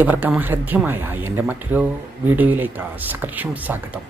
ഇവർക്കും ഹൃദ്യമായ എന്റെ മറ്റൊരു വീഡിയോയിലേക്ക് സകർഷം സ്വാഗതം.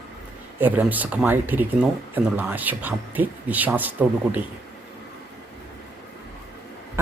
എവരും സുഖമായിട്ടിരിക്കുന്നു എന്നുള്ള ആശുഭാപ്തി വിശ്വാസത്തോടു കൂടി.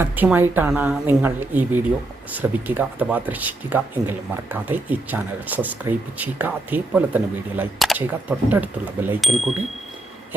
ആദ്യമായിട്ടാണ് നിങ്ങൾ ഈ വീഡിയോ ശ്രവിക്കുക അഥവാ ദർശിക്കുക എങ്കിൽ മറക്കാതെ ഈ ചാനൽ സബ്സ്ക്രൈബ് ചെയ്യുക. അതേപോലെ തന്നെ വീഡിയോ ലൈക്ക് ചെയ്യുക. തൊട്ടടുത്തുള്ള ബെല്ലൈക്കൻ കൂടി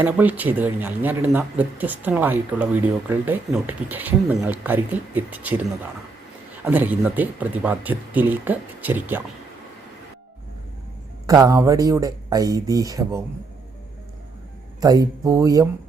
എനബിൾ ചെയ്ത് കഴിഞ്ഞാൽ ഞാനിടുന്ന വ്യത്യസ്തങ്ങളായിട്ടുള്ള വീഡിയോകളുടെ നോട്ടിഫിക്കേഷൻ നിങ്ങൾക്കരികിൽ എത്തിച്ചേരുന്നതാണ്. അന്നേരം ഇന്നത്തെ പ്രതിപാദ്യത്തിലേക്ക് ചരിക്കാം കാവടിയുടെ ഐതിഹ്യവും തൈപ്പൂയം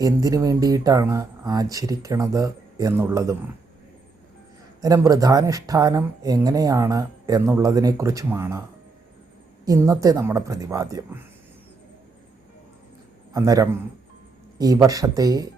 എന്തിനു വേണ്ടിയിട്ടാണ് ആചരിക്കണത് എന്നുള്ളതും അന്നേരം വൃതാനുഷ്ഠാനം എങ്ങനെയാണ് എന്നുള്ളതിനെക്കുറിച്ചുമാണ് ഇന്നത്തെ നമ്മുടെ പ്രതിപാദ്യം. അന്നേരം ഈ വർഷത്തെ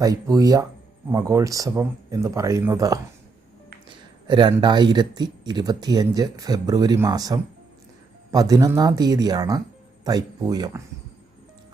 തൈപ്പൂയ മഹോത്സവം എന്ന് പറയുന്നത് രണ്ടായിരത്തി ഇരുപത്തിയഞ്ച് ഫെബ്രുവരി മാസം പതിനൊന്നാം തീയതിയാണ് തൈപ്പൂയം.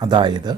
അതായത്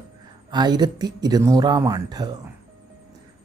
ആയിരത്തി ഇരുന്നൂറാം ആണ്ട്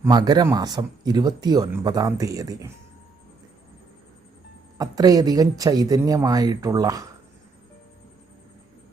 മകരമാസം ഇരുപത്തി ഒൻപതാം തീയതി. അത്രയധികം ചൈതന്യമായിട്ടുള്ള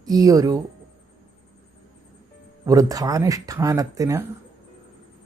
ഈ ഒരു വൃദ്ധാനുഷ്ഠാനത്തിന്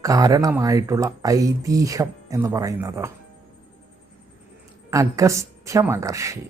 കാരണമായിട്ടുള്ള ഐതിഹ്യം എന്ന് പറയുന്നത് അഗസ്ത്യമഹർഷി.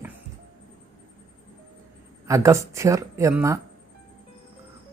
അഗസ്ത്യർ എന്ന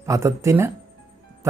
പദത്തിന്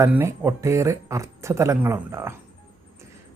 തന്നെ ഒട്ടേറെ അർത്ഥതലങ്ങളുണ്ട്.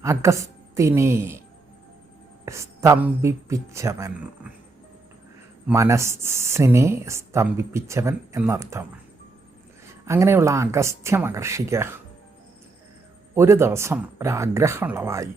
അഗസ്തിനെ സ്തംഭിപ്പിച്ചവൻ. മനസ്സിനെ സ്തംഭിപ്പിച്ചവൻ എന്നർത്ഥം. അങ്ങനെയുള്ള അഗസ്ത്യ മഹർഷിക്ക് ഒരു ദിവസം ഒരാഗ്രഹമുള്ളവായി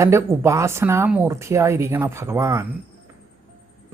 തന്റെ ഉപാസനാമൂർത്തിയായിരിക്കണ ഭഗവാൻ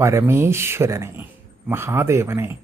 പരമേശ്വരനെ മഹാദേവനെ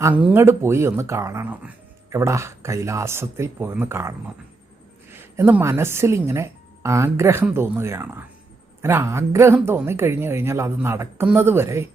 അങ്ങോട്ട് പോയി ഒന്ന് കാണണം. എവിടെ? കൈലാസത്തിൽ പോയി ഒന്ന് കാണണം. എന്ന് മനസ്സിലിങ്ങനെ ആഗ്രഹം തോന്നുകയാണ്. അങ്ങനെ ആഗ്രഹം തോന്നിക്കഴിഞ്ഞു കഴിഞ്ഞാൽ അത് നടക്കുന്നത് വരെ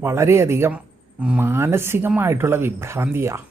വളരെയധികം മാനസികമായിട്ടുള്ള വിഭ്രാന്തിയാണ്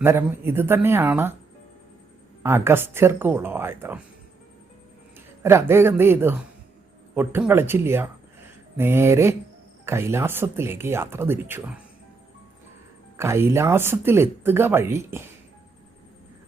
അന്നേരം ഇത് തന്നെയാണ് അഗസ്ത്യർക്കും ഉളവായത്. അല്ല അദ്ദേഹം എന്ത് ചെയ്തു? ഒട്ടും കളിച്ചില്ല. നേരെ കൈലാസത്തിലേക്ക് യാത്ര തിരിച്ചു. കൈലാസത്തിലെത്തുക വഴി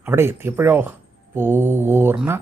അവിടെ എത്തിയപ്പോഴോ പൂർണ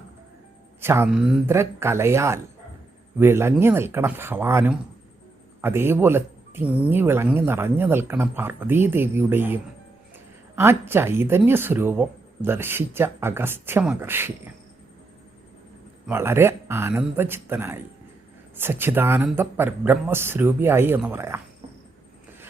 ചന്ദ്രകലയാൽ വിളങ്ങി നിൽക്കണ ഭവാനും അതേപോലെ തിങ്ങി വിളങ്ങി നിറഞ്ഞു നിൽക്കണ പാർവതീദേവിയുടെയും ആ ചൈതന്യ സ്വരൂപം ദർശിച്ച അഗസ്ത്യ മഹർഷി വളരെ ആനന്ദചിത്തനായി സച്ചിദാനന്ദ പരബ്രഹ്മസ്വരൂപിയായി എന്ന് പറയാം.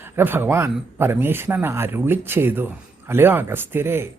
അല്ലെ ഭഗവാൻ പരമേശ്വരൻ അരുളി ചെയ്തു അല്ലയോ അഗസ്ത്യരെ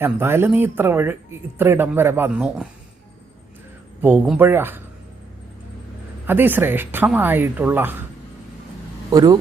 എന്തായാലും നീ ഇത്ര വഴി ഇത്ര ഇടം വരെ വന്നു. പോകുമ്പോഴാ അതിശ്രേഷ്ഠമായിട്ടുള്ള ഒരു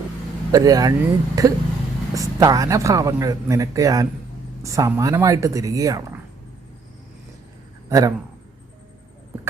രണ്ട് സ്ഥാനഭാവങ്ങൾ നിനക്ക് ഞാൻ സമാനമായിട്ട് തരികയാണ്. അന്നേരം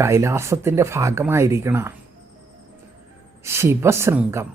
കൈലാസത്തിന്റെ ഭാഗമായിരിക്കണ ശിവശൃംഗം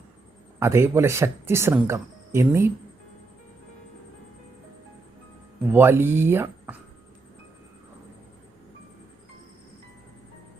അതേപോലെ ശക്തിശൃംഗം എന്നീ വലിയ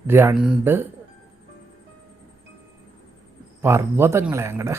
രണ്ട് പർവതങ്ങളെ അങ്ങോട്ട്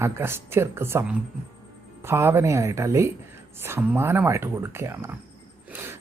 അഗസ്ത്യർക്ക് സംഭാവനയായിട്ട് അല്ലെങ്കിൽ സമ്മാനമായിട്ട് കൊടുക്കുകയാണ്.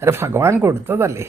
അത് ഭഗവാൻ കൊടുത്തതല്ലേ?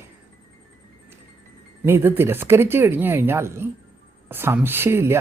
ഇനി ഇത് തിരസ്കരിച്ചു കഴിഞ്ഞു കഴിഞ്ഞാൽ സംശയമില്ല.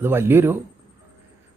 അത് വലിയൊരു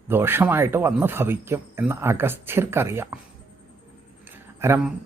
ദോഷമായിട്ട് വന്ന് ഭവിക്കും എന്ന് അഗസ്ത്യർക്കറിയാം. അരം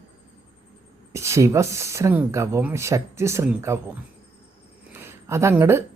ശിവശൃംഗവും ശക്തിശൃംഗവും അതങ്ങട്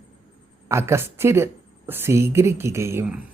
അഗസ്ത്യർ സ്വീകരിക്കുകയും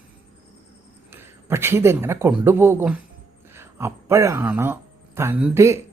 പക്ഷേ ഇതെങ്ങനെ കൊണ്ടുപോകും? അപ്പോഴാണ് തന്റെ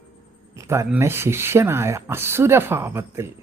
തന്നെ ശിഷ്യനായ അസുരഭാവത്തിൽ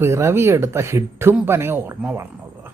പിറവിയെടുത്ത ഹിഡുംബനെ ഓർമ്മ വന്നത്.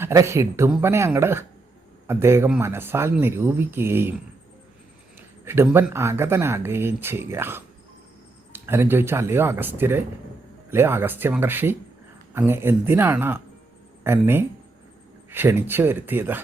അല്ല ഹിഡുംബനെ അങ്ങോട്ട് അദ്ദേഹം മനസ്സാൽ നിരൂപിക്കുകയും ഹിഡുംബൻ ആഗതനാകുകയും ചെയ്യുക. അതിനും ചോദിച്ചാൽ അല്ലയോ അഗസ്ത്യരെ? അല്ലയോ അഗസ്ത്യ മഹർഷി? അങ്ങ് എന്തിനാണ് എന്നെ ക്ഷണിച്ചു വരുത്തിയത്?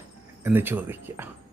എന്ന് ചോദിക്കുക.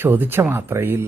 ചോദിച്ച മാത്രയിൽ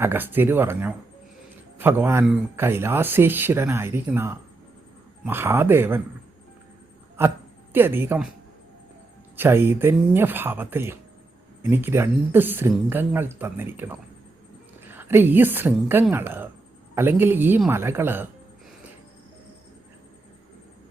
അഗസ്ത്യർ പറഞ്ഞു ഭഗവാൻ കൈലാസേശ്വരനായിരിക്കുന്ന മഹാദേവൻ അത്യധികം ചൈതന്യഭാവത്തിൽ എനിക്ക് രണ്ട് ശൃംഗങ്ങൾ തന്നിരിക്കണം അല്ലെ ഈ ശൃംഗങ്ങൾ അല്ലെങ്കിൽ ഈ മലകൾ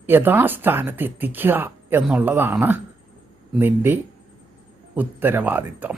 യഥാസ്ഥാനത്ത് എത്തിക്കുക എന്നുള്ളതാണ് നിന്റെ ഉത്തരവാദിത്വം.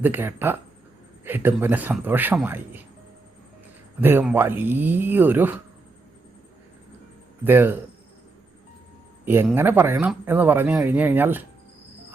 ഇത് കേട്ട ഹിഡുമ്പന് സന്തോഷമായി. അദ്ദേഹം വലിയൊരു ഇത് എങ്ങനെ പറയണം എന്ന് പറഞ്ഞു കഴിഞ്ഞു കഴിഞ്ഞാൽ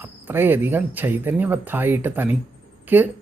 അത്രയധികം ചൈതന്യവത്തായിട്ട് തനിക്ക്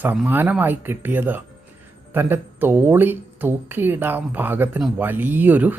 സമാനമായി കിട്ടിയത് തന്റെ തോളിൽ തൂക്കിയിടാൻ ഭാഗത്തിന് വലിയൊരു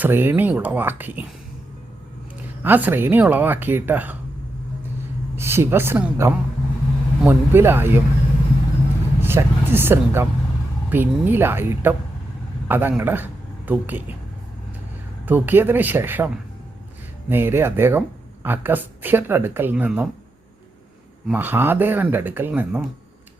ശ്രേണി ഉളവാക്കി. ആ ശ്രേണി ഉളവാക്കിയിട്ട് ശിവശൃംഗം മുൻപിലായും ശക്തിശൃംഗം പിന്നിലായിട്ടും അതങ്ങടെ തൂക്കി. തൂക്കിയതിന് ശേഷം നേരെ അദ്ദേഹം അഗസ്ത്യരുടെ അടുക്കൽ നിന്നും മഹാദേവന്റെ അടുക്കൽ നിന്നും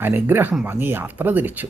അനുഗ്രഹം വാങ്ങി യാത്ര തിരിച്ചു.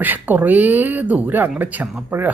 പക്ഷെ കുറേ ദൂരം അങ്ങോട്ട് ചെന്നപ്പോഴ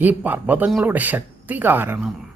ഈ പർവതങ്ങളുടെ ശക്തി കാരണം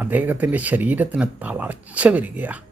അദ്ദേഹത്തിന്റെ ശരീരത്തിന് തളർച്ച വരികയാണ്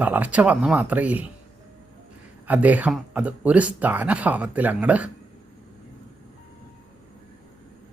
തളർച്ച വന്ന മാത്രയിൽ അദ്ദേഹം അത് ഒരു സ്ഥാനഭാവത്തിൽ അങ്ങോട്ട്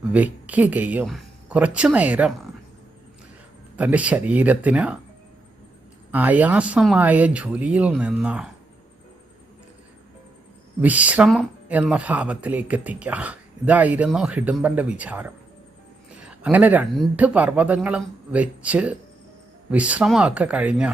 വയ്ക്കുകയും കുറച്ചു നേരം തന്റെ ശരീരത്തിന് ആയാസമായ ജോലിയിൽ നിന്ന് വിശ്രമം എന്ന ഭാവത്തിലേക്ക് എത്തിക്കുക. ഇതായിരുന്നു ഹിഡുമ്പന്റെ വിചാരം. അങ്ങനെ രണ്ട് പർവതങ്ങളും വെച്ച് വിശ്രമമൊക്കെ കഴിഞ്ഞ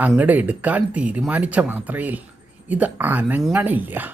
അങ്ങോട്ട് എടുക്കാൻ തീരുമാനിച്ച മാത്രയിൽ ഇത് അനങ്ങണില്ല.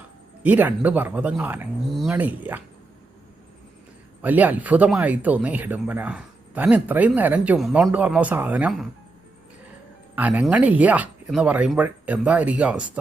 ഈ രണ്ട് പർവതങ്ങൾ അനങ്ങണില്ല. വലിയ അത്ഭുതമായി തോന്നി ഹിഡുമ്പന താൻ ഇത്രയും നേരം ചുമന്നുകൊണ്ട് വന്ന സാധനം അനങ്ങണില്ല എന്ന് പറയുമ്പോൾ എന്തായിരിക്കും അവസ്ഥ?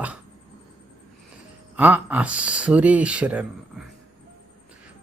ആ അസുരേശ്വരൻ.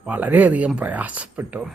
വളരെയധികം പ്രയാസപ്പെട്ടു.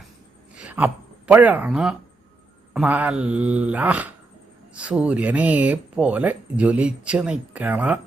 അപ്പോഴാണ് നല്ല സൂര്യനെ പോലെ ജ്വലിച്ച് നിൽക്കണ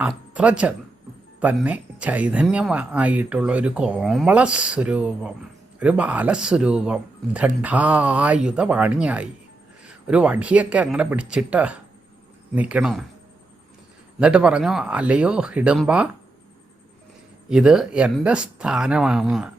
അത്ര ച തന്നെ ചൈതന്യമായിട്ടുള്ള ഒരു കോമള സ്വരൂപം ഒരു ബാലസ്വരൂപം ദണ്ഡായുധ വാണിയായി. ഒരു വടിയൊക്കെ അങ്ങനെ പിടിച്ചിട്ട് നിൽക്കണം. എന്നിട്ട് പറഞ്ഞു അല്ലയോ ഹിഡുമ്പ ഇത് എന്റെ സ്ഥാനമാണ്.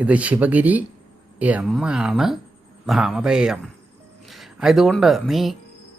ഇത് ശിവഗിരി എന്നാണ് നാമധേയം. അതുകൊണ്ട് നീ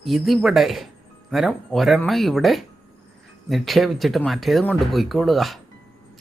ഇതിവിടെ അന്നേരം ഒരെണ്ണം ഇവിടെ നിക്ഷേപിച്ചിട്ട് മറ്റേതും കൊണ്ട് പോയിക്കൊള്ളുക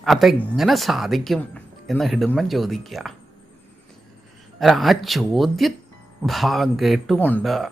അതെങ്ങനെ സാധിക്കും എന്ന് ഹിഡുമ്പൻ ചോദിക്കുക. ആ ചോദ്യ ഭാഗം കേട്ടുകൊണ്ട്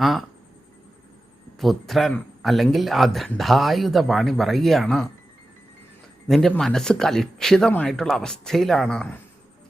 ആ പുത്രൻ അല്ലെങ്കിൽ ആ ദണ്ഡായുധ പാണി പറയുകയാണ് നിന്റെ മനസ്സ് കലുഷിതമായിട്ടുള്ള അവസ്ഥയിലാണ്.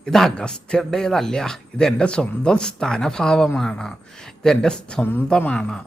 ഇത് അഗസ്ത്യരുടേതല്ല. ഇതെന്റെ സ്വന്തം സ്ഥാനഭാവമാണ്. ഇതെന്റെ സ്വന്തമാണ്.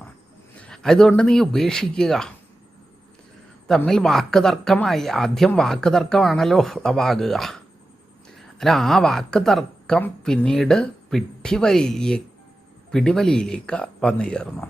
അതുകൊണ്ട് നീ ഉപേക്ഷിക്കുക. തമ്മിൽ വാക്ക് തർക്കമായി ആദ്യം വാക്ക് തർക്കമാണല്ലോ ഉളവാകുക. അല്ല ആ വാക്ക് തർക്കം പിന്നീട് പിടിവലിയിലേ പിടിവലിയിലേക്ക് വന്നു ചേർന്നു.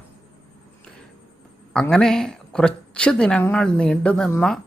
അങ്ങനെ കുറച്ച് ദിനങ്ങൾ നീണ്ടു നിന്ന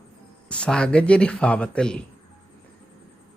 സാഹചര്യഭാവത്തിൽ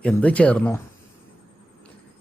എന്ത് ചേർന്നു?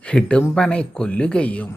ഹിടുംബനെ കൊല്ലുകയും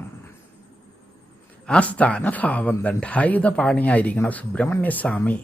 ആ സ്ഥാനഭാവം ദണ്ഡായുധ പാണിയായിരിക്കണം സുബ്രഹ്മണ്യസ്വാമി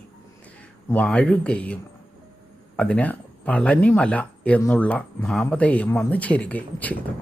വാഴുകയും അതിന് പളനിമല എന്നുള്ള നാമധേയം വന്നു ചേരുകയും ചെയ്തു.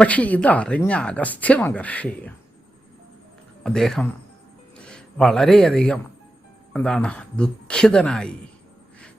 പക്ഷെ ഇതറിഞ്ഞ അഗസ്ത്യ മഹർഷി അദ്ദേഹം വളരെയധികം എന്താണ് ദുഃഖിതനായി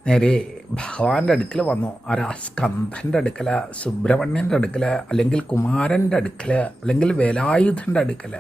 നേരെ ഭഗവാന്റെ അടുക്കൽ വന്നു. ആരാ? സ്കന്ധന്റെ അടുക്കൽ സുബ്രഹ്മണ്യന്റെ അടുക്കൽ അല്ലെങ്കിൽ കുമാരന്റെ അടുക്കൽ അല്ലെങ്കിൽ വേലായുധന്റെ അടുക്കൽ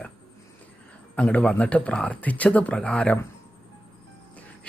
അങ്ങോട്ട് വന്നിട്ട് പ്രാർത്ഥിച്ചത് പ്രകാരം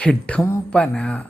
ഹിഡംപന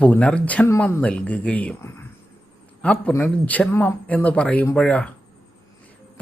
പുനർജന്മം നൽകുകയും ആ പുനർജന്മം എന്ന് പറയുമ്പോൾ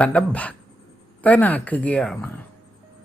തന്റെ ഭക്തനാക്കുകയാണ്.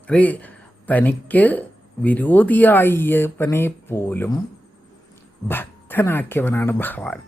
അത് വിരോധിയായവനെ പോലും ഭക്തനാക്കിയവനാണ് ഭഗവാൻ.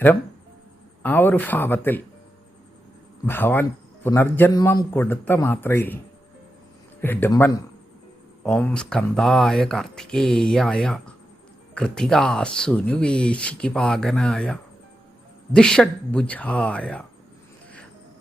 അരം ആ ഒരു ഭാവത്തിൽ ഭഗവാൻ പുനർജന്മം കൊടുത്ത മാത്രയിൽ ഇടുമ്പൻ ഓം സ്കന്ധായ കാർത്തികേയായ കൃതികാസുനുവേശിക്ക് പാകനായ ദിഷഡ്ഭുജായ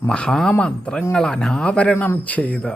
മഹാമന്ത്രങ്ങൾ അനാവരണം ചെയ്ത്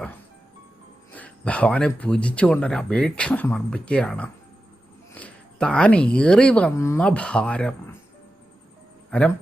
ഭഗവാനെ പൂജിച്ചുകൊണ്ടൊരു അപേക്ഷ സമർപ്പിക്കുകയാണ്. താൻ ഏറി വന്ന ഭാരം അരം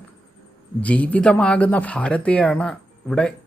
ജീവിതമാകുന്ന ഭാരത്തെയാണ് ഇവിടെ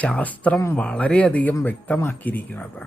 ശാസ്ത്രം വളരെയധികം വ്യക്തമാക്കിയിരിക്കുന്നത്.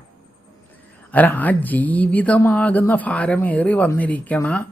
അത് ആ ജീവിതമാകുന്ന ഭാരമേറി വന്നിരിക്കണ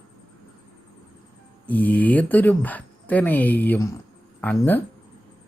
ഏതൊരു ഭക്തനെയും അങ്ങ്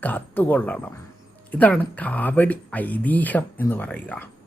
കാത്തുകൊള്ളണം. ഇതാണ് കാവടി ഐതിഹ്യം എന്ന് പറയുക.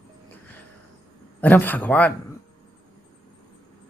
അന്നേരം ഭഗവാൻ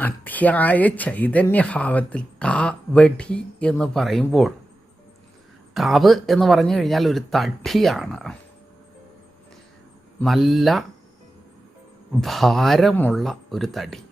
അധ്യായ ചൈതന്യഭാവത്തിൽ കാവടി എന്ന് പറയുമ്പോൾ കാവ് എന്ന് പറഞ്ഞു കഴിഞ്ഞാൽ ഒരു തടിയാണ്. നല്ല ഭാരമുള്ള ഒരു തടി.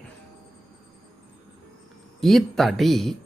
ഈ തടി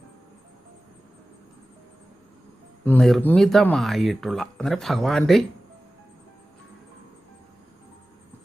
നിർമ്മിതമായിട്ടുള്ള അന്നേരം ഭഗവാന്റെ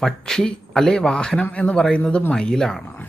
പക്ഷി അല്ലെ വാഹനം എന്ന് പറയുന്നത് മയിലാണ്.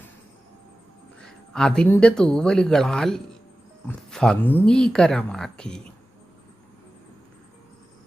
അതിന്റെ തൂവലുകളാൽ ഭംഗീകരമാക്കി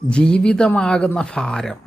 ജീവിതമാകുന്ന ഭാരം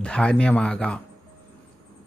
ധാന്യമാകാം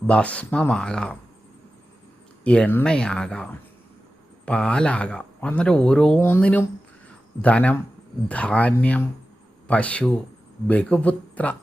ഭസ്മമാകാം എണ്ണയാകാം പാലാകാം. അന്നേരം ഓരോന്നിനും ധനം ധാന്യം പശു ബഹുപുത്ര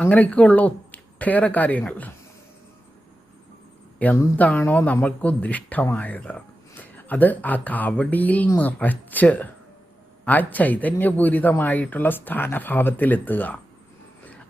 അങ്ങനെയൊക്കെയുള്ള ഒട്ടേറെ കാര്യങ്ങൾ. എന്താണോ നമുക്ക് ദൃഷ്ടമായത് അത് ആ കാവടിയിൽ നിറച്ച് ആ ചൈതന്യപൂരിതമായിട്ടുള്ള സ്ഥാനഭാവത്തിലെത്തുക.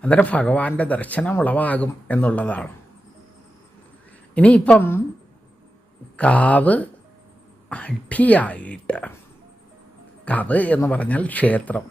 അന്നേരം ഭഗവാന്റെ ദർശനം ഉളവാകും എന്നുള്ളതാണ്. ഇനിയിപ്പം കാവ് അടിയായിട്ട് കാവ് എന്ന് പറഞ്ഞാൽ ക്ഷേത്രം.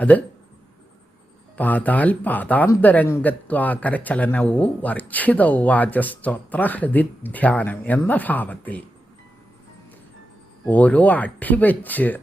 അത് പാതാൽ പാതാന്തരംഗത്വാകരചലനവും വർഷിതവും വാചസ്തോത്ര ഹൃദി ധ്യാനം എന്ന ഭാവത്തിൽ ഓരോ അടി വെച്ച്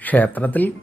ക്ഷേത്രത്തിൽ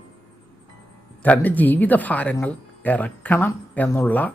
തന്റെ ജീവിതഭാരങ്ങൾ ഇറക്കണം എന്നുള്ള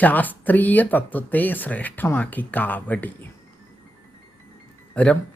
ശാസ്ത്രീയ തത്വത്തെ ശ്രേഷ്ഠമാക്കി കാവടി. അന്നേരം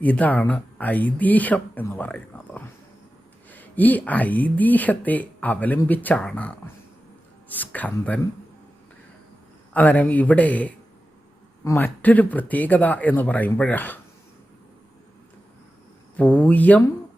ഇതാണ് ഐതിഹ്യം എന്ന് പറയുന്നത്. ഈ ഐതിഹ്യത്തെ അവലംബിച്ചാണ് സ്കന്ദൻ. അന്നേരം ഇവിടെ മറ്റൊരു പ്രത്യേകത എന്ന് പറയുമ്പോഴാ പൂയം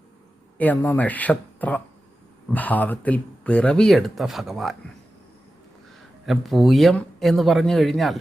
എന്ന നക്ഷത്ര ഭാവത്തിൽ പിറവിയെടുത്ത ഭഗവാൻ. പൂയം എന്ന് പറഞ്ഞു കഴിഞ്ഞാൽ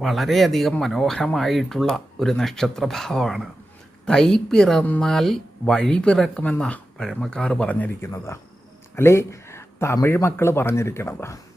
വളരെയധികം മനോഹരമായിട്ടുള്ള ഒരു നക്ഷത്രഭാവമാണ്. തൈ പിറന്നാൽ വഴി പിറക്കുമെന്ന പഴമക്കാർ പറഞ്ഞിരിക്കുന്നത്. അല്ലേ? തമിഴ് മക്കൾ പറഞ്ഞിരിക്കുന്നത്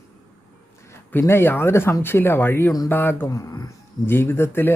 പിന്നെ യാതൊരു സംശയമില്ല വഴിയുണ്ടാകും. ജീവിതത്തിൽ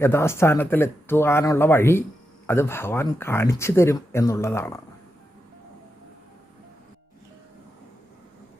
യഥാസ്ഥാനത്തിൽ എത്തുവാനുള്ള വഴി അത് ഭഗവാൻ കാണിച്ചു തരും എന്നുള്ളതാണ്.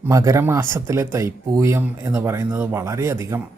മകരമാസത്തിലെ തൈപ്പൂയം എന്ന് പറയുന്നത് വളരെയധികം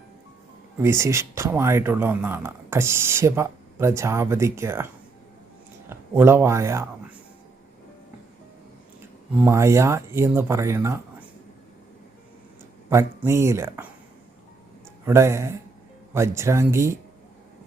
വിശിഷ്ടമായിട്ടുള്ള ഒന്നാണ്. കശ്യപ പ്രജാപതിക്ക് ഉളവായ മയ എന്ന് പറയുന്ന പത്നിയിൽ. ഇവിടെ വജ്രാംഗി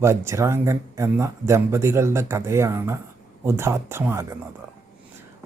വജ്രാംഗൻ എന്ന ദമ്പതികളുടെ കഥയാണ് ഉദാത്തമാകുന്നത്.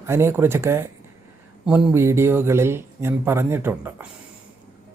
അതിനെക്കുറിച്ചൊക്കെ മുൻ വീഡിയോകളിൽ ഞാൻ പറഞ്ഞിട്ടുണ്ട്.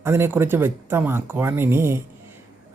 അതിനെക്കുറിച്ച് വ്യക്തമാക്കുവാൻ ഇനി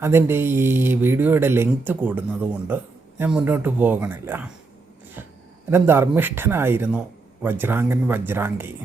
അതിന്റെ ഈ വീഡിയോയുടെ ലെങ്ത്ത് കൂടുന്നതുകൊണ്ട് ഞാൻ മുന്നോട്ട് പോകണില്ല. ഞാൻ ധർമ്മിഷ്ഠനായിരുന്നു. വജ്രാംഗൻ വജ്രാംഗി.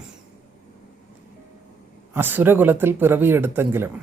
അസുരകുലത്തിൽ പിറവിയെടുത്തെങ്കിലും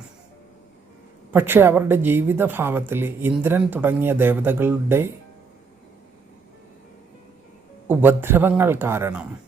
പക്ഷേ അവരുടെ ജീവിതഭാവത്തിൽ ഇന്ദ്രൻ തുടങ്ങിയ ദേവതകളുടെ ഉപദ്രവങ്ങൾ കാരണം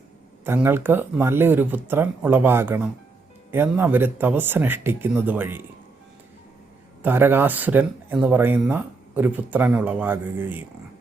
തങ്ങൾക്ക് നല്ലൊരു പുത്രൻ ഉളവാകണം എന്നവർ തപസ്സനുഷ്ഠിക്കുന്നത് വഴി താരകാസുരൻ എന്ന് പറയുന്ന ഒരു പുത്രൻ ഉളവാകുകയും.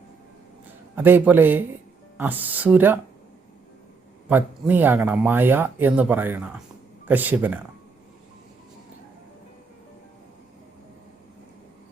അതേപോലെ അസുര പത്നിയാകണം മായ എന്ന് പറയണ കശ്യപന.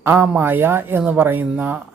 ആ മായ എന്ന് പറയുന്ന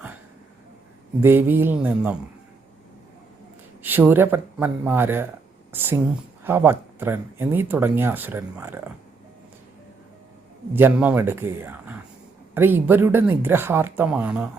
ദേവിയിൽ നിന്നും ശൂരപത്മന്മാർ സിംഹവക്ത്രൻ എന്നീ തുടങ്ങിയ അസുരന്മാർ ജന്മമെടുക്കുകയാണ്. അത് ഇവരുടെ നിഗ്രഹാർത്ഥമാണ്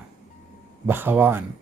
ഭഗവാൻ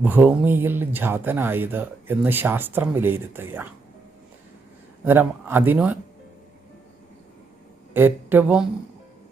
ഭൂമിയിൽ ജാതനായത് എന്ന് ശാസ്ത്രം വിലയിരുത്തുകയാണ് അന്നേരം അതിന് ഏറ്റവും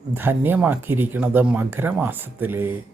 ധന്യമാക്കിയിരിക്കുന്നത് മകരമാസത്തിലെ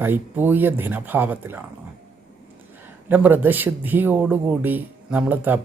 തൈപ്പൂയ ദിനഭാവത്തിലാണ്. വ്രതശുദ്ധിയോടുകൂടി നമ്മൾ ത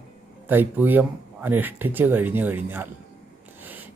തൈപ്പൂയം അനുഷ്ഠിച്ച് കഴിഞ്ഞു കഴിഞ്ഞാൽ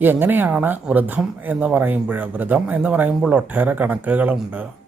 എങ്ങനെയാണ് വ്രതം എന്ന് പറയുമ്പോൾ വ്രതം എന്ന് പറയുമ്പോൾ ഒട്ടേറെ കണക്കുകളുണ്ട്.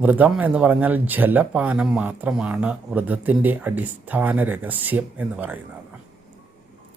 വ്രതം എന്ന് പറഞ്ഞാൽ ജലപാനം മാത്രമാണ് വ്രതത്തിന്റെ അടിസ്ഥാന രഹസ്യം എന്ന് പറയുന്നത്.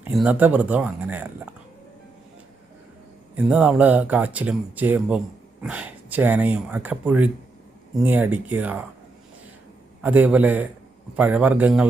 ഇന്നത്തെ വ്രതം അങ്ങനെയല്ല. ഇന്ന് നമ്മൾ കാച്ചിലും ചേമ്പും ചേനയും ഒക്കെ പുഴുങ്ങി അടിക്കുക അതേപോലെ പഴവർഗങ്ങൾ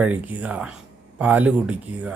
കഴിക്കുക പാൽ കുടിക്കുക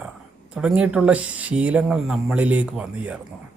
തുടങ്ങിയിട്ടുള്ള ശീലങ്ങൾ നമ്മളിലേക്ക് വന്നു ചേർന്നു.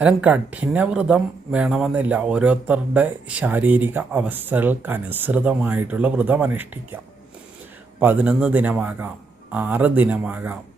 അന്നേരം കഠിനവ്രതം വേണമെന്നില്ല. ഓരോരുത്തരുടെ ശാരീരിക അവസ്ഥകൾക്കനുസൃതമായിട്ടുള്ള വ്രതം അനുഷ്ഠിക്കാം. പതിനൊന്ന് ദിനമാകാം ആറ് ദിനമാകാം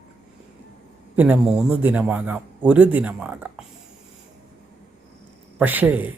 പിന്നെ മൂന്ന് ദിനമാകാം ഒരു ദിനമാകാം. പക്ഷേ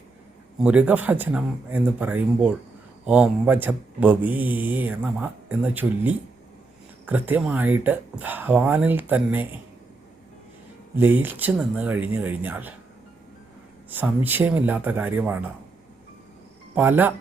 മുരുകഭജനം എന്ന് പറയുമ്പോൾ ഓം വജത് ഭവീ നമ എന്ന് ചൊല്ലി കൃത്യമായിട്ട് ഭഗവാനിൽ തന്നെ ലയിച്ചു നിന്ന് കഴിഞ്ഞു കഴിഞ്ഞാൽ സംശയമില്ലാത്ത കാര്യമാണ്. പല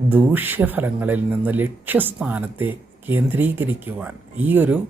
ദൂഷ്യഫലങ്ങളിൽ നിന്ന് ലക്ഷ്യസ്ഥാനത്തെ കേന്ദ്രീകരിക്കുവാൻ ഈ ഒരു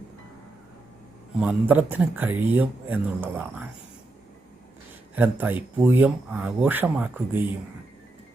മന്ത്രത്തിന് കഴിയും എന്നുള്ളതാണ്. കാരണം തൈപ്പൂയം ആഘോഷമാക്കുകയും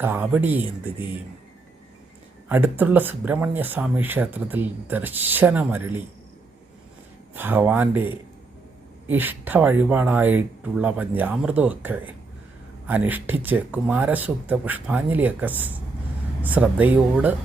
കാവടി ഏന്തുകയും അടുത്തുള്ള സുബ്രഹ്മണ്യ സ്വാമി ക്ഷേത്രത്തിൽ ദർശനമരളി ഭഗവാന്റെ ഇഷ്ട വഴിപാടായിട്ടുള്ള പഞ്ചാമൃതമൊക്കെ അനുഷ്ഠിച്ച് കുമാരസൂക്ത പുഷ്പാഞ്ജലിയൊക്കെ ശ്രദ്ധയോട്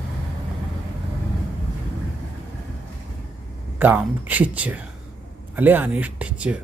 കാക്ഷിച്ച് അല്ലെ അനുഷ്ഠിച്ച്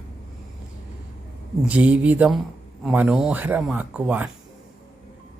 ജീവിതം മനോഹരമാക്കുവാൻ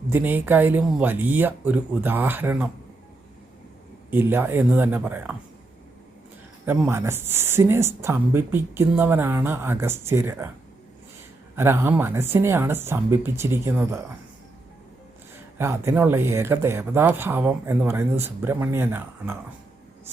ഇതിനേക്കാളും വലിയ ഒരു ഉദാഹരണം ഇല്ല എന്ന് തന്നെ പറയാം. മനസ്സിനെ സ്തംഭിപ്പിക്കുന്നവനാണ് അഗസ്ത്യർ അല്ല ആ മനസ്സിനെയാണ് സ്തംഭിപ്പിച്ചിരിക്കുന്നത്. അതിനുള്ള ഏകദേവതാഭാവം എന്ന് പറയുന്നത് സുബ്രഹ്മണ്യനാണ്.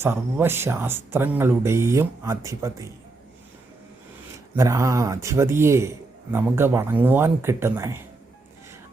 സർവശാസ്ത്രങ്ങളുടെയും അധിപതി. അന്നേരം ആ അധിപതിയെ നമുക്ക് വണങ്ങുവാൻ കിട്ടുന്നേ.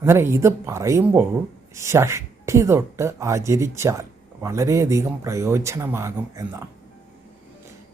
അന്നേരം ഇത് പറയുമ്പോൾ ഷഷ്ടി തൊട്ട് ആചരിച്ചാൽ വളരെയധികം പ്രയോജനമാകും എന്നാണ്.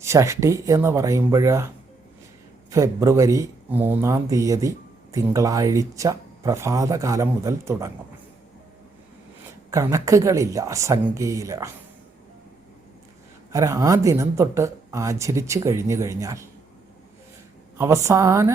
ഷഷ്ഠി എന്ന് പറയുമ്പോൾ ഫെബ്രുവരി മൂന്നാം തീയതി തിങ്കളാഴ്ച പ്രഭാതകാലം മുതൽ തുടങ്ങും. കണക്കുകളില്ല സംഖ്യയിൽ അത് ആ ദിനം തൊട്ട് ആചരിച്ചു കഴിഞ്ഞു കഴിഞ്ഞാൽ അവസാന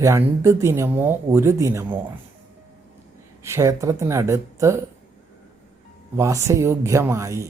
രണ്ട് ദിനമോ ഒരു ദിനമോ ക്ഷേത്രത്തിനടുത്ത് വാസയോഗ്യമായി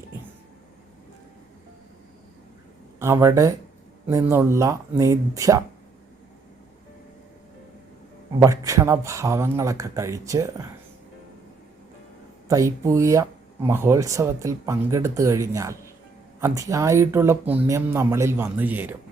അവിടെ നിന്നുള്ള നിധ്യ ഭക്ഷണഭാവങ്ങളൊക്കെ കഴിച്ച് തൈപ്പൂയ മഹോത്സവത്തിൽ പങ്കെടുത്തു കഴിഞ്ഞാൽ അതിയായിട്ടുള്ള പുണ്യം നമ്മളിൽ വന്നു ചേരും.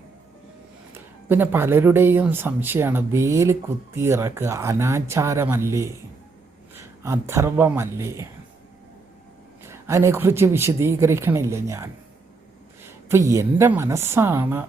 പിന്നെ പലരുടെയും സംശയമാണ് വേൽ കുത്തിയിറക്കുക അനാചാരമല്ലേ അധർവമല്ലേ? അതിനെക്കുറിച്ച് വിശദീകരിക്കണില്ല ഞാൻ. ഇപ്പം എന്റെ മനസ്സാണ്.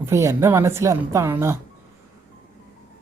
ഇപ്പം എന്റെ മനസ്സിൽ എന്താണ്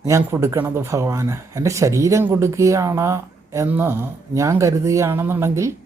ഞാൻ കൊടുക്കണത് ഭഗവാന്. എന്റെ ശരീരം കൊടുക്കുകയാണ് എന്ന് ഞാൻ കരുതുകയാണെന്നുണ്ടെങ്കിൽ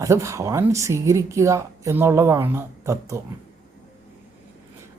അത് ഭഗവാൻ സ്വീകരിക്കുക എന്നുള്ളതാണ് തത്വം.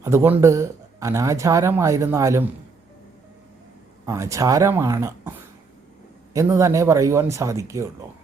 അതുകൊണ്ട് അനാചാരമായിരുന്നാലും ആചാരമാണ് എന്ന് തന്നെ പറയുവാൻ സാധിക്കുകയുള്ളൂ.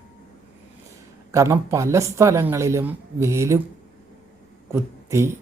കാരണം പല സ്ഥലങ്ങളിലും വേലു കുത്തി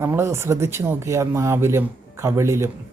നമ്മൾ ശ്രദ്ധിച്ചു നോക്കിയാൽ നാവിലും കവിളിലും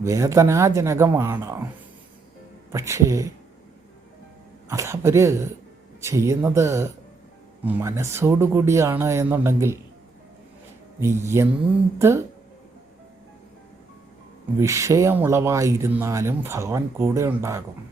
വേദനാജനകമാണ്. പക്ഷേ അതവർ ചെയ്യുന്നത് മനസ്സോടുകൂടിയാണ് എന്നുണ്ടെങ്കിൽ നീ എന്ത് വിഷയമുളവായിരുന്നാലും ഭഗവാൻ കൂടെ ഉണ്ടാകും.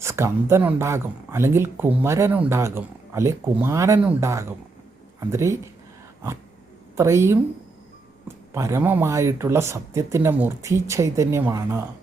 സ്കന്ദനുണ്ടാകും അല്ലെങ്കിൽ കുമരനുണ്ടാകും അല്ലെങ്കിൽ കുമാരനുണ്ടാകും. അതിൽ അത്രയും പരമമായിട്ടുള്ള സത്യത്തിന്റെ മൂർത്തി ചൈതന്യമാണ്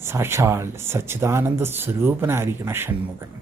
സാക്ഷാൽ സച്ചിദാനന്ദ സ്വരൂപനായിരിക്കണ ഷൺമുഖൻ.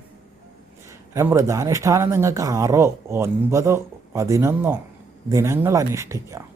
മൃതാനുഷ്ഠാനം നിങ്ങൾക്ക് ആറോ ഒൻപതോ പതിനൊന്നോ ദിനങ്ങൾ അനുഷ്ഠിക്കാം.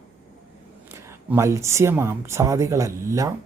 മത്സ്യമാംസാദികളെല്ലാം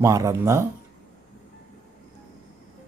മറന്ന്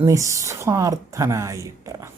നിസ്വാർത്ഥനായിട്ട്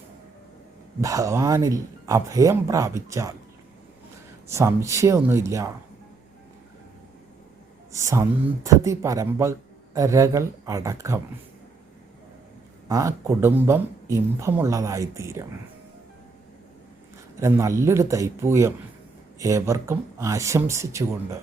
ഭഗവാനിൽ അഭയം പ്രാപിച്ചാൽ സംശയമൊന്നുമില്ല. സന്തതി പരമ്പരകൾ അടക്കം ആ കുടുംബം ഇമ്പമുള്ളതായിത്തീരും. നല്ലൊരു തൈപ്പൂയം ഏവർക്കും ആശംസിച്ചുകൊണ്ട്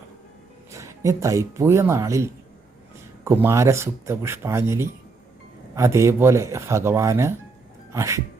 ഈ തൈപ്പൂയ നാളിൽ കുമാരസുക്ത പുഷ്പാഞ്ജലി അതേപോലെ ഭഗവാന് അഷ്ടദ്രവ്യങ്ങളാലുള്ള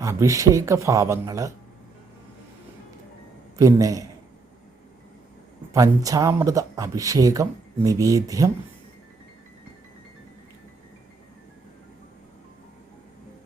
അഭിഷേക ഭാവങ്ങൾ പിന്നെ പഞ്ചാമൃത അഭിഷേകം നിവേദ്യം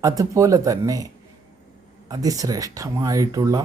അതുപോലെ തന്നെ അതിശ്രേഷ്ഠമായിട്ടുള്ള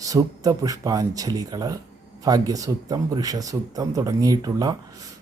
സൂക്ത പുഷ്പാഞ്ജലികൾ ഭാഗ്യസൂക്തം പുരുഷസൂക്തം തുടങ്ങിയിട്ടുള്ള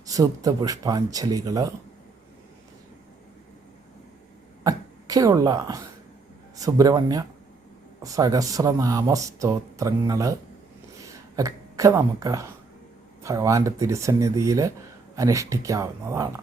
സൂക്ത പുഷ്പാഞ്ജലികൾ ഒക്കെയുള്ള സുബ്രഹ്മണ്യ സഹസ്രനാമ സ്തോത്രങ്ങൾ ഒക്കെ നമുക്ക് ഭഗവാന്റെ തിരുസന്നിധിയിൽ അനുഷ്ഠിക്കാവുന്നതാണ്.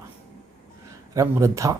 മൃത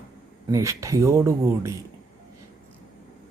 നിഷ്ഠയോടുകൂടി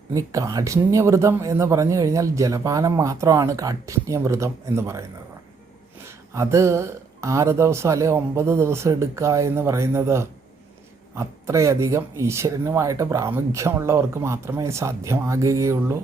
ഇനി കാഠിന്യവ്രതം എന്ന് പറഞ്ഞു കഴിഞ്ഞാൽ ജലപാനം മാത്രമാണ് കാഠിന്യവ്രതം എന്ന് പറയുന്നത്. അത് ആറ് ദിവസം അല്ലെങ്കിൽ ഒമ്പത് ദിവസം എടുക്കുക എന്ന് പറയുന്നത് അത്രയധികം ഈശ്വരനുമായിട്ട് പ്രാമുഖ്യമുള്ളവർക്ക് മാത്രമേ സാധ്യമാകുകയുള്ളൂ.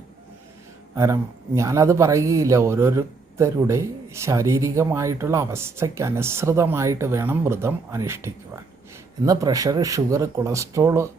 കാരണം ഞാനത് പറയുകയില്ല ഓരോരുത്തരുടെ ശാരീരികമായിട്ടുള്ള അവസ്ഥയ്ക്കനുസൃതമായിട്ട് വേണം വ്രതം അനുഷ്ഠിക്കുവാൻ. ഇന്ന് പ്രഷർ ഷുഗർ കൊളസ്ട്രോൾ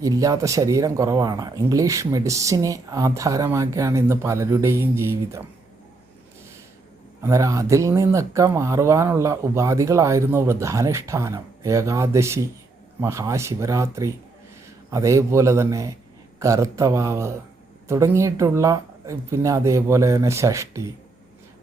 ഇല്ലാത്ത ശരീരം കുറവാണ്. ഇംഗ്ലീഷ് മെഡിസിനെ ആധാരമാക്കിയാണ് ഇന്ന് പലരുടെയും ജീവിതം. അന്നേരം അതിൽ നിന്നൊക്കെ മാറുവാനുള്ള ഉപാധികളായിരുന്നു വൃദ്ധാനുഷ്ഠാനം ഏകാദശി മഹാശിവരാത്രി അതേപോലെ തന്നെ കറുത്തവാവ് തുടങ്ങിയിട്ടുള്ള പിന്നെ അതേപോലെ തന്നെ ഷഷ്ടി.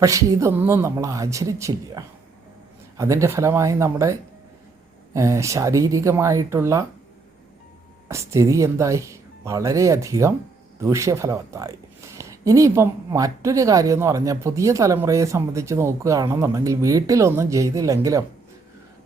പക്ഷേ ഇതൊന്നും നമ്മൾ ആചരിച്ചില്ല. അതിന്റെ ഫലമായി നമ്മുടെ ശാരീരികമായിട്ടുള്ള സ്ഥിതി എന്തായി? വളരെയധികം ദൂഷ്യഫലവത്തായി. ഇനിയിപ്പം മറ്റൊരു കാര്യം എന്ന് പറഞ്ഞാൽ പുതിയ തലമുറയെ സംബന്ധിച്ച് നോക്കുകയാണെന്നുണ്ടെങ്കിൽ വീട്ടിലൊന്നും ചെയ്തില്ലെങ്കിലും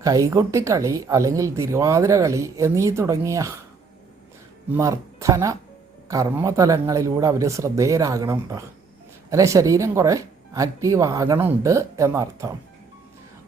കൈകൊട്ടിക്കളി അല്ലെങ്കിൽ തിരുവാതിര കളി എന്നീ തുടങ്ങിയ നർത്തന കർമ്മതലങ്ങളിലൂടെ അവർ ശ്രദ്ധേയരാകണമുണ്ട്. അല്ലെ ശരീരം കുറേ ആക്റ്റീവ് ആകണമുണ്ട് എന്നർത്ഥം.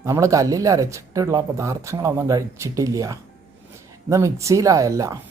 നമ്മൾ കല്ലിൽ അരച്ചിട്ടുള്ള പദാർത്ഥങ്ങളൊന്നും കഴിച്ചിട്ടില്ല. ഇന്ന് മിക്സിയിലായല്ല.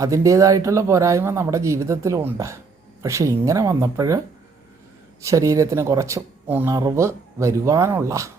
അതിന്റേതായിട്ടുള്ള പോരായ്മ നമ്മുടെ ജീവിതത്തിലുമുണ്ട് പക്ഷേ ഇങ്ങനെ വന്നപ്പോൾ ശരീരത്തിന് കുറച്ച് ഉണർവ് വരുവാനുള്ള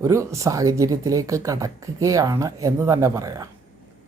ഒരു സാഹചര്യത്തിലേക്ക് കടക്കുകയാണ് എന്ന് തന്നെ പറയാം.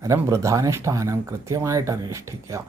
അന്നേരം വൃതാനുഷ്ഠാനം കൃത്യമായിട്ട് അനുഷ്ഠിക്കുക.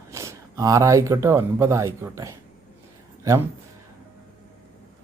ആറായിക്കോട്ടെ ഒൻപതായിക്കോട്ടെ. അന്നേരം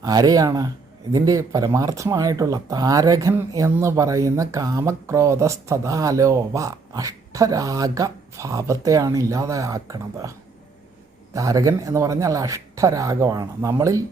ആരെയാണ്? ഇതിന്റെ പരമാർത്ഥമായിട്ടുള്ള താരകൻ എന്ന് പറയുന്ന കാമക്രോധസ്ഥതാലോപ അഷ്ടരാഗ ഭാവത്തെയാണ് ഇല്ലാതാക്കണത്. താരകൻ എന്ന് പറഞ്ഞാൽ അഷ്ടരാഗമാണ്. നമ്മളിൽ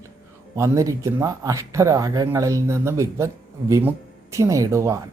വന്നിരിക്കുന്ന അഷ്ടരാഗങ്ങളിൽ നിന്ന് വിവ വിമുക്തി നേടുവാൻ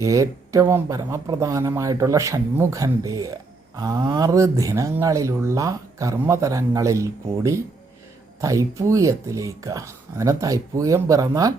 ഏറ്റവും പരമപ്രധാനമായിട്ടുള്ള ഷൺമുഖന്റെ ആറ് ദിനങ്ങളിലുള്ള കർമ്മതരങ്ങളിൽ കൂടി തൈപ്പൂയത്തിലേക്ക് അതിന് തൈപ്പൂയം പിറന്നാൽ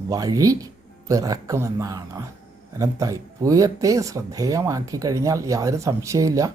വഴി പിറക്കുമെന്നാണ്. അതിന് തൈപ്പൂയത്തെ ശ്രദ്ധേയമാക്കി കഴിഞ്ഞാൽ യാതൊരു സംശയമില്ല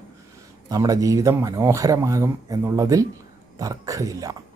നമ്മുടെ ജീവിതം മനോഹരമാകും എന്നുള്ളതിൽ തർക്കമില്ല.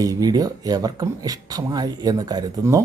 ഈ വീഡിയോ ഏവർക്കും ഇഷ്ടമായി എന്ന് കരുതുന്നു.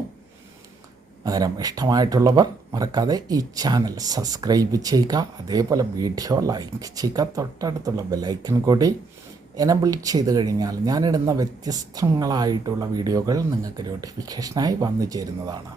അന്നേരം ഇഷ്ടമായിട്ടുള്ളവർ മറക്കാതെ ഈ ചാനൽ സബ്സ്ക്രൈബ് ചെയ്യുക അതേപോലെ വീഡിയോ ലൈക്ക് ചെയ്യുക തൊട്ടടുത്തുള്ള ബെലൈക്കൻ കൂടി എനബിൾ ചെയ്ത് കഴിഞ്ഞാൽ ഞാനിടുന്ന വ്യത്യസ്തങ്ങളായിട്ടുള്ള വീഡിയോകൾ നിങ്ങൾക്ക് നോട്ടിഫിക്കേഷനായി വന്നു ചേരുന്നതാണ്.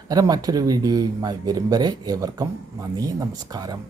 അന്നേരം മറ്റൊരു വീഡിയോയുമായി വരും വരെ ഏവർക്കും നന്ദി നമസ്കാരം.